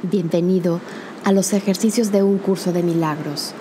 Bienvenido a los ejercicios de un curso de milagros.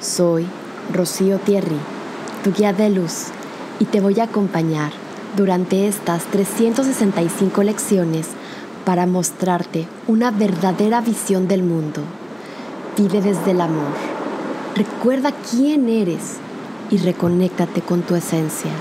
Soy Rocío Thierry, tu guía de luz, y te voy a acompañar durante estas 365 lecciones para mostrarte una verdadera visión del mundo. Vive desde el amor. Recuerda quién eres y reconéctate con tu esencia.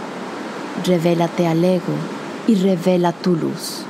Revélate al ego y revela tu luz.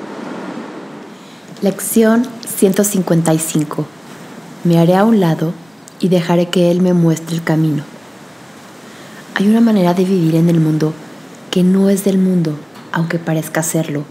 Lección 155. Me haré a un lado y dejaré que Él me muestre el camino. Hay una manera de vivir en el mundo que no es del mundo, aunque parezca serlo.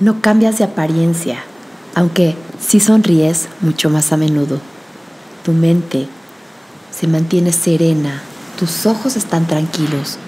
No cambias de apariencia, aunque sí sonríes mucho más a menudo. Tu mente se mantiene serena, tus ojos están tranquilos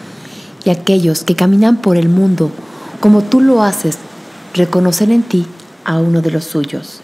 y aquellos que caminan por el mundo como tú lo haces reconocen en ti a uno de los suyos.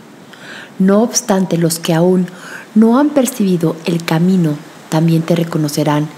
No obstante, los que aún no han percibido el camino también te reconocerán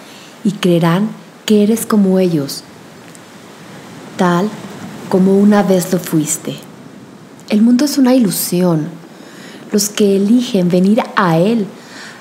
y creerán que eres como ellos, tal como una vez lo fuiste. El mundo es una ilusión. Los que eligen venir a él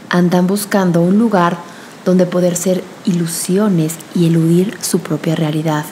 andan buscando un lugar donde poder ser ilusiones y eludir su propia realidad.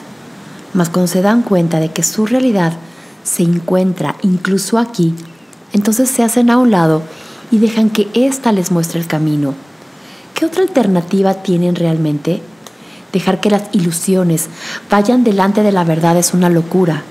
Mas cuando se dan cuenta de que su realidad se encuentra incluso aquí, entonces se hacen a un lado y dejan que ésta les muestre el camino. ¿Qué otra alternativa tienen realmente? Dejar que las ilusiones vayan delante de la verdad es una locura.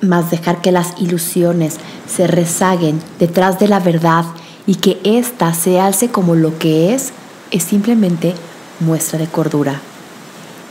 Mas dejar que las ilusiones se rezaguen detrás de la verdad y que ésta se alce como lo que es, es simplemente muestra de cordura.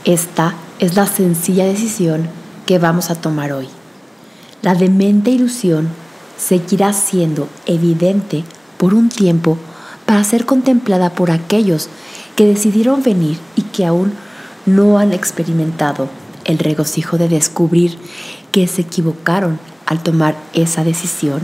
Esta es la sencilla decisión que vamos a tomar hoy. La demente ilusión seguirá siendo evidente por un tiempo para ser contemplada por aquellos que decidieron venir y que aún no han experimentado el regocijo de descubrir que se equivocaron al tomar esa decisión.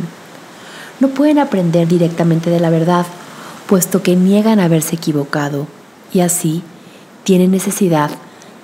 No pueden aprender directamente de la verdad, puesto que niegan haberse equivocado, y así tienen necesidad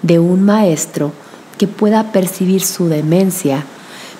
de un maestro que pueda percibir su demencia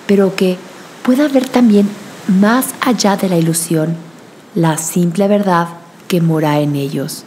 pero que pueda ver también más allá de la ilusión la simple verdad que mora en ellos.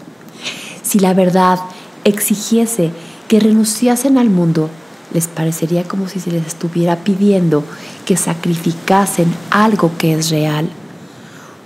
Si la verdad exigiese que renunciasen al mundo, les parecería como si se les estuviera pidiendo que sacrificasen algo que es real.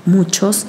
Muchos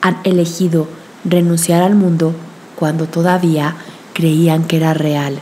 han elegido renunciar al mundo cuando todavía creían que era real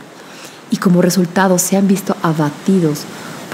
y como resultado se han visto abatidos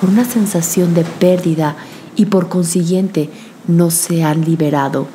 por una sensación de pérdida y por consiguiente no se han liberado.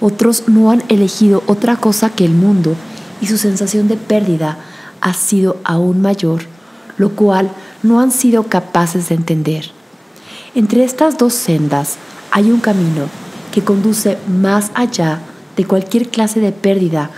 Otros no han elegido otra cosa que el mundo y su sensación de pérdida ha sido aún mayor, lo cual no han sido capaces de entender. Entre estas dos sendas hay un camino que conduce más allá de cualquier clase de pérdida,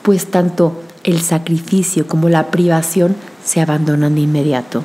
pues tanto el sacrificio como la privación se abandonan de inmediato.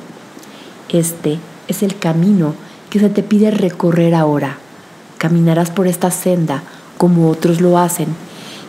Este es el camino que se te pide recorrer ahora. Caminarás por esta senda como otros lo hacen,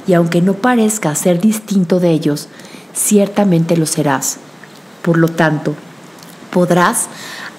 y aunque no parezca ser distinto de ellos, ciertamente lo serás. Por lo tanto, podrás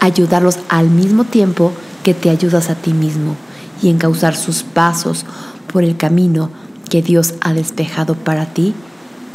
ayudarlos al mismo tiempo que te ayudas a ti mismo y encauzar sus pasos por el camino que Dios ha despejado para ti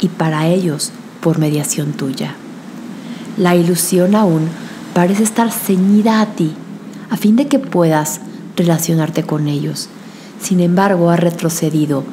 y para ellos por mediación tuya. La ilusión aún parece estar ceñida a ti, a fin de que puedas relacionarte con ellos. Sin embargo, ha retrocedido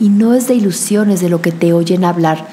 y no es de ilusiones de lo que te oyen hablar,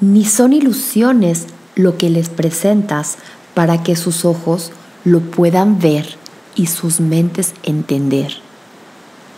ni son ilusiones lo que les presentas para que sus ojos lo puedan ver y sus mentes entender.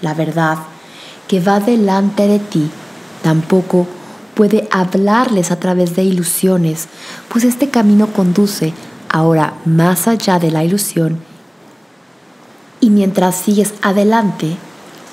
La verdad que va delante de ti tampoco puede hablarles a través de ilusiones, pues este camino conduce ahora más allá de la ilusión y mientras sigues adelante,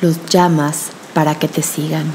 los llamas para que te sigan.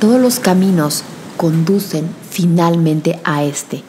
Todos los caminos conducen finalmente a este,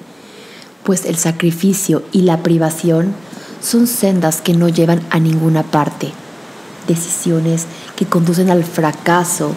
pues el sacrificio y la privación son sendas que no llevan a ninguna parte, decisiones que conducen al fracaso,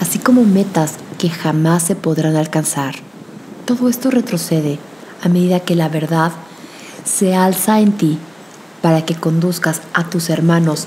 así como metas que jamás se podrán alcanzar. Todo esto retrocede a medida que la verdad se alza en ti para que conduzcas a tus hermanos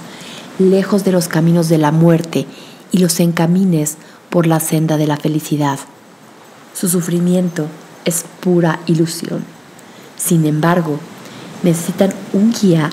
lejos de los caminos de la muerte y los encamines por la senda de la felicidad. Su sufrimiento es pura ilusión. Sin embargo, necesitan un guía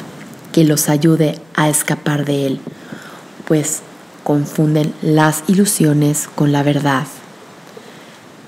que los ayude a escapar de él, pues confunden las ilusiones con la verdad.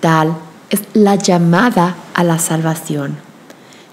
Tal es la llamada a la salvación.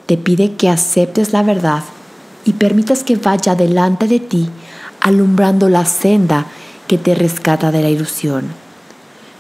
Te pide que aceptes la verdad y permitas que vaya delante de ti alumbrando la senda que te rescata de la ilusión.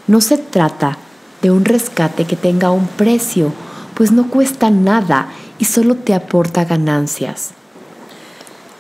No se trata de un rescate que tenga un precio, pues no cuesta nada y solo te aporta ganancias.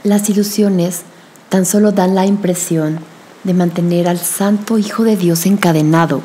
Las ilusiones tan solo dan la impresión de mantener al Santo Hijo de Dios encadenado.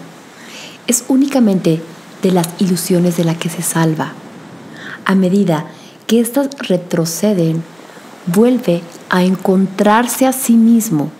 Es únicamente de las ilusiones de la que se salva. A medida que éstas retroceden, vuelve a encontrarse a sí mismo.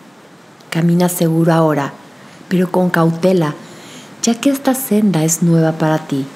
Camina seguro ahora, pero con cautela, ya que esta senda es nueva para ti.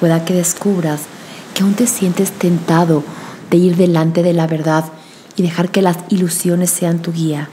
Pueda que descubras que aún te sientes tentado de ir delante de la verdad y dejar que las ilusiones sean tu guía.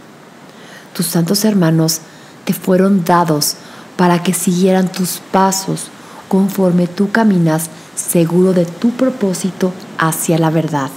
Tus santos hermanos te fueron dados para que siguieran tus pasos conforme tú caminas seguro de tu propósito hacia la verdad.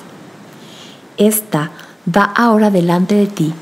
Esta va ahora delante de ti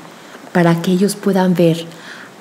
para que ellos puedan ver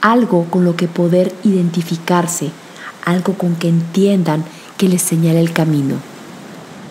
algo con lo que poder identificarse, algo con que entiendan que les señala el camino.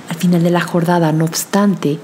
Al final de la jornada, no obstante,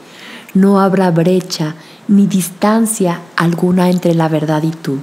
no habrá brecha ni distancia alguna entre la verdad y tú.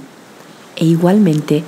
E igualmente,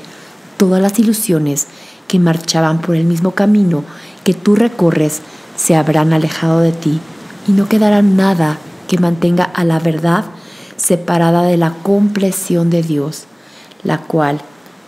todas las ilusiones que marchaban por el mismo camino que tú recorres se habrán alejado de ti y no quedará nada que mantenga a la verdad separada de la compleción de Dios, la cual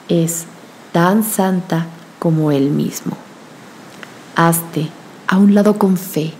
es tan santa como Él mismo. Hazte a un lado con fe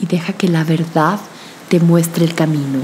y deja que la verdad te muestre el camino.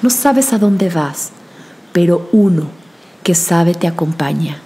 No sabes a dónde vas, pero uno que sabe te acompaña.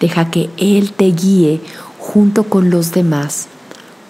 Deja que Él te guíe junto con los demás.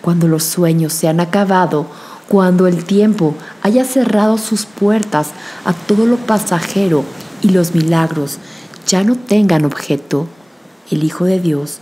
Cuando los sueños se han acabado, cuando el tiempo haya cerrado sus puertas a todo lo pasajero y los milagros ya no tengan objeto, el Hijo de Dios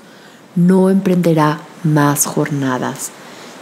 no emprenderá más jornadas.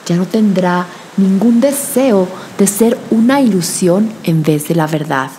Ya no tendrá ningún deseo de ser una ilusión en vez de la verdad.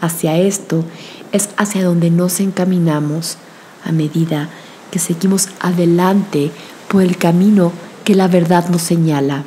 Hacia esto es hacia donde nos encaminamos a medida que seguimos adelante por el camino que la verdad nos señala.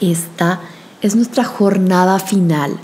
Esta es nuestra jornada final,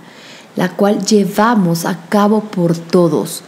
la cual llevamos a cabo por todos.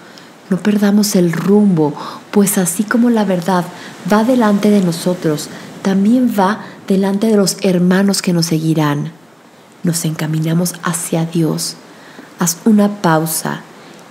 No perdamos el rumbo, pues así como la verdad va delante de nosotros, también va delante de los hermanos que nos seguirán. Nos encaminamos hacia Dios. Haz una pausa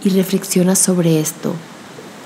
y reflexiona sobre esto.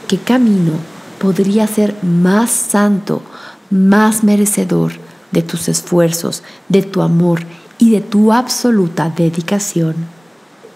¿Qué camino podría ser más santo, más merecedor? de tus esfuerzos, de tu amor y de tu absoluta dedicación,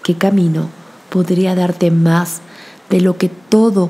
¿qué camino podría darte más de lo que todo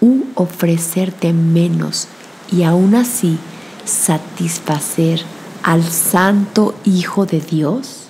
u ofrecerte menos y aún así satisfacer al Santo Hijo de Dios?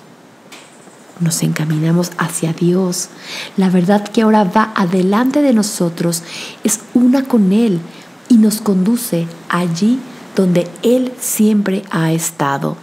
Nos encaminamos hacia Dios. La verdad que ahora va adelante de nosotros es una con Él y nos conduce allí donde Él siempre ha estado.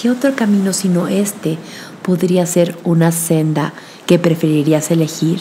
¿Qué otro camino sino este podría ser una senda que preferirías elegir?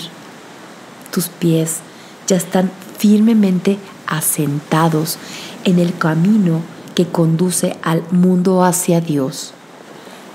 Tus pies ya están firmemente asentados en el camino que conduce al mundo hacia Dios.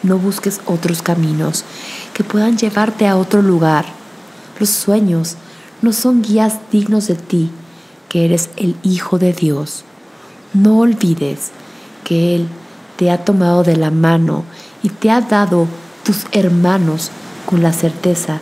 No busques otros caminos que puedan llevarte a otro lugar. Los sueños no son guías dignos de ti, que eres el Hijo de Dios. No olvides que Él te ha tomado de la mano y te ha dado tus hermanos con la certeza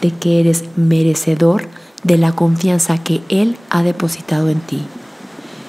de que eres merecedor de la confianza que Él ha depositado en ti.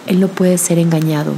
Él no puede ser engañado.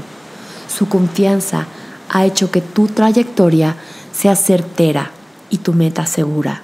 Su confianza ha hecho que tu trayectoria sea certera y tu meta segura.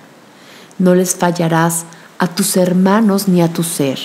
No les fallarás a tus hermanos ni a tu ser.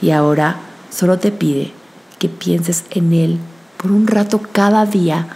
Y ahora solo te pide que pienses en Él por un rato cada día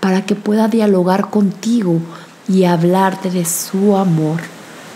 para que pueda dialogar contigo y hablarte de su amor,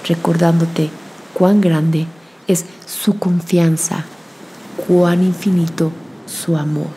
recordándote cuán grande es su confianza, cuán infinito su amor.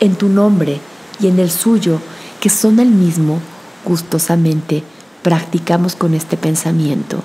En tu nombre y en el suyo, que son el mismo, gustosamente practicamos con este pensamiento.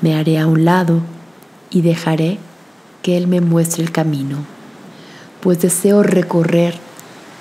Me haré a un lado y dejaré que Él me muestre el camino, pues deseo recorrer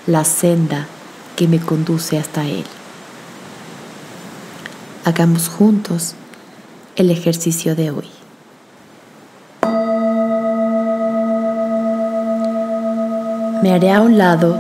la senda que me conduce hasta Él. Hagamos juntos el ejercicio de hoy. Me haré a un lado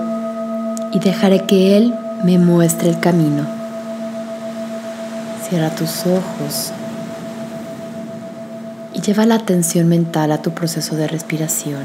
y dejaré que Él me muestre el camino. Cierra tus ojos y lleva la atención mental a tu proceso de respiración.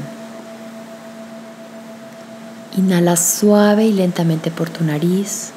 Inhala suave y lentamente por tu nariz.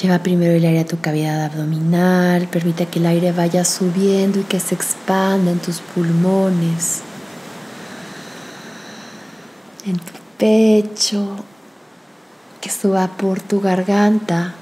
Lleva primero el aire a tu cavidad abdominal, permite que el aire vaya subiendo y que se expanda en tus pulmones, en tu pecho, que suba por tu garganta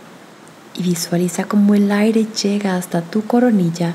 y visualiza cómo el aire llega hasta tu coronilla.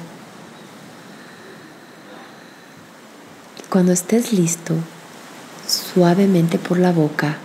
Y cuando estés listo, suavemente por la boca,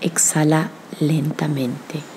exhala lentamente.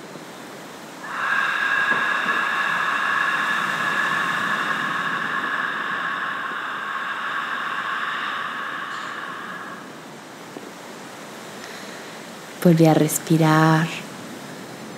Vuelve a respirar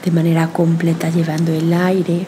de manera completa llevando el aire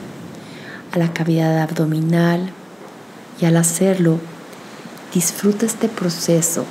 a la cavidad abdominal y al hacerlo disfruta este proceso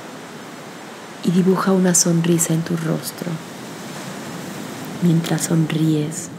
y dibuja una sonrisa en tu rostro. Mientras sonríes,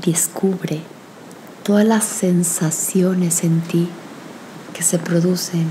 descubre todas las sensaciones en ti que se producen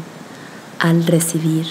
al recibir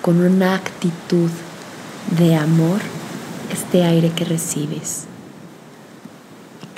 con una actitud de amor este aire que recibes.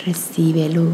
Recíbelo,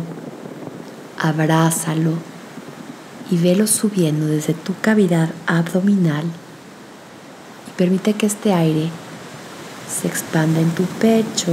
abrázalo y velo subiendo desde tu cavidad abdominal y permite que este aire se expanda en tu pecho,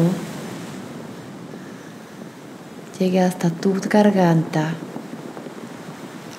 llegue hasta tu garganta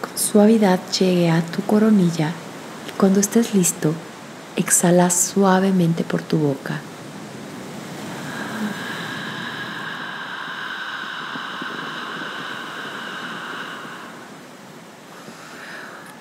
con suavidad llegue a tu coronilla y cuando estés listo, Exhala suavemente por tu boca.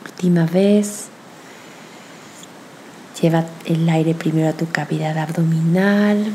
Última vez. Lleva el aire primero a tu cavidad abdominal.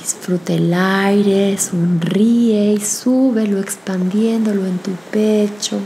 Disfruta el aire, sonríe y súbelo expandiéndolo en tu pecho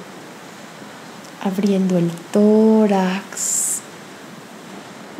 abriendo el tórax,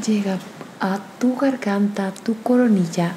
llega a tu garganta, a tu coronilla.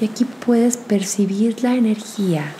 Y aquí puedes percibir la energía.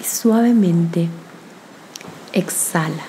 Y suavemente exhala.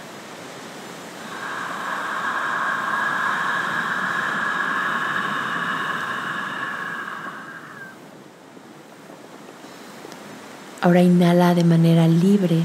Ahora inhala de manera libre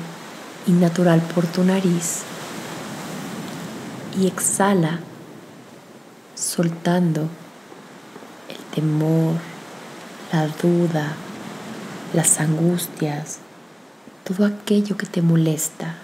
y natural por tu nariz y exhala soltando el temor, la duda, las angustias, todo aquello que te molesta.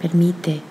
Permite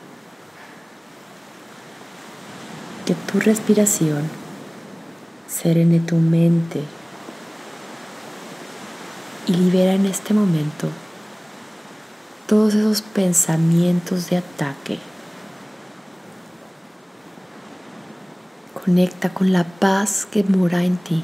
que tu respiración serene tu mente y libera en este momento todos esos pensamientos de ataque. Conecta con la paz que mora en ti.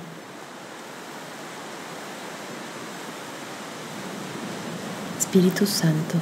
Espíritu Santo,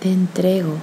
te entrego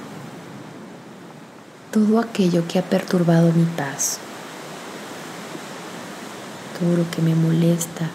todo aquello que ha perturbado mi paz que me molesta,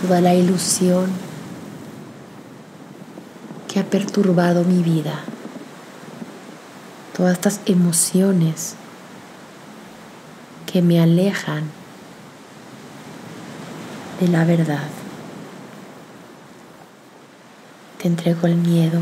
toda la ilusión que ha perturbado mi vida, todas estas emociones que me alejan de la verdad. Te entrego el miedo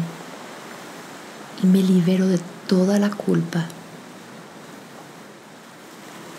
y me libero de toda la culpa.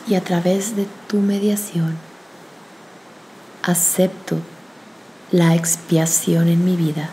Y a través de tu mediación acepto la expiación en mi vida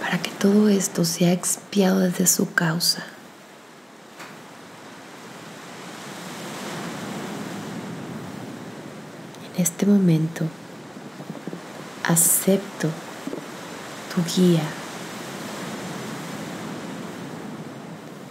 para que todo esto sea expiado desde su causa. En este momento acepto tu guía.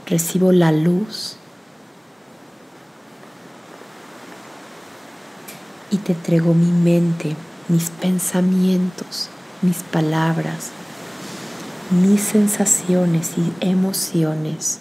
Recibo la luz y te entrego mi mente, mis pensamientos, mis palabras, mis sensaciones y emociones,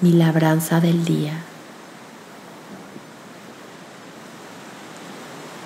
mi labranza del día.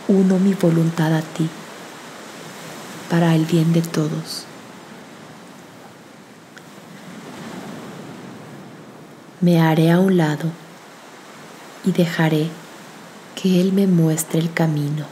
Uno mi voluntad a ti para el bien de todos. Me haré a un lado y dejaré que Él me muestre el camino.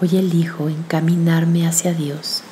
Hoy elijo encaminarme hacia Dios.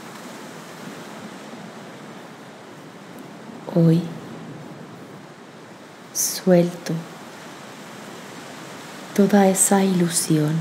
Hoy suelto toda esa ilusión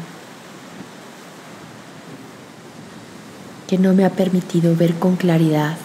que no me ha permitido ver con claridad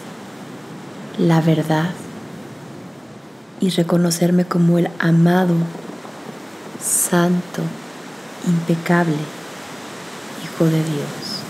la verdad y reconocerme como el amado, santo, impecable Hijo de Dios.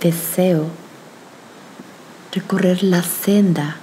Deseo recorrer la senda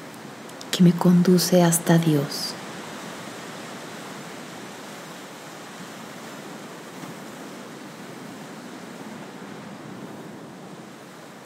que me conduce hasta Dios.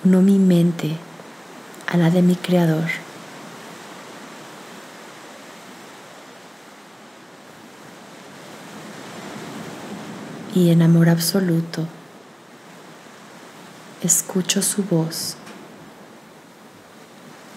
No mi mente a la de mi Creador. Y en amor absoluto, escucho su voz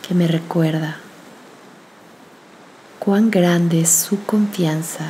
que me recuerda cuán grande es su confianza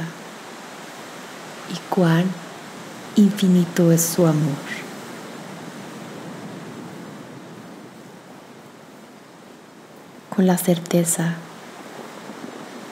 y cuán infinito es su amor. Con la certeza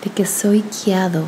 de que soy guiado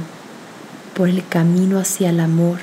por el camino hacia el amor,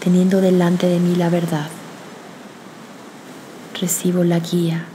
teniendo delante de mí la verdad, recibo la guía,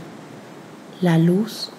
la luz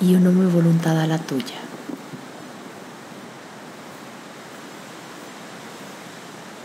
y uno mi voluntad a la tuya.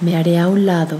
me haré a un lado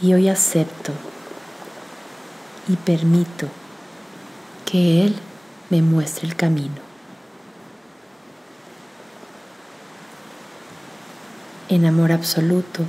y hoy acepto y permito que Él me muestre el camino. En amor absoluto,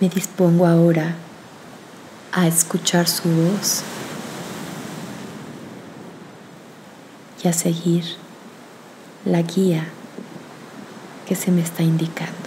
me dispongo ahora a escuchar su voz y a seguir la guía que se me está indicando.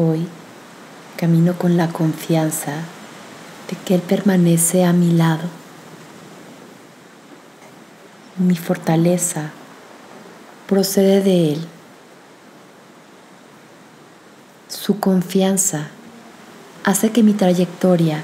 Hoy camino con la confianza de que Él permanece a mi lado. Mi fortaleza procede de Él. Su confianza hace que mi trayectoria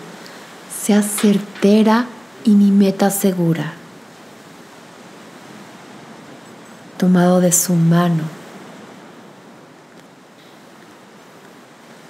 sea certera y mi meta segura. Tomado de su mano,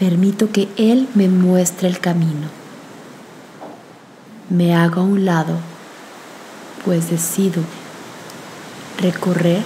Permito que Él me muestre el camino. Me hago a un lado, pues decido recorrer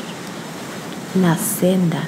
la senda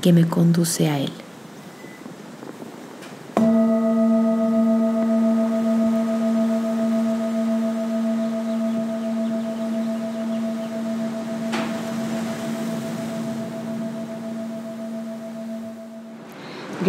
que me conduce a Él.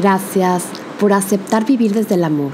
Gracias por aceptar vivir desde el amor.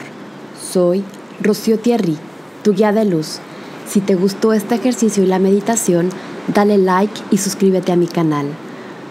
Soy Rocío Thierry, tu guía de luz. Si te gustó este ejercicio y la meditación, dale like y suscríbete a mi canal.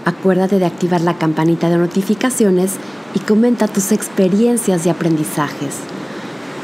Acuérdate de activar la campanita de notificaciones y comenta tus experiencias y aprendizajes.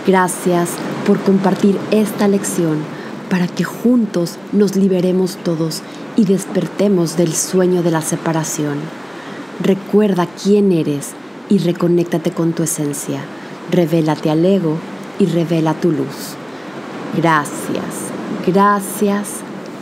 Gracias por compartir esta lección para que juntos nos liberemos todos y despertemos del sueño de la separación. Recuerda quién eres y reconéctate con tu esencia. Revélate al ego y revela tu luz. Gracias, gracias,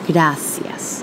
gracias.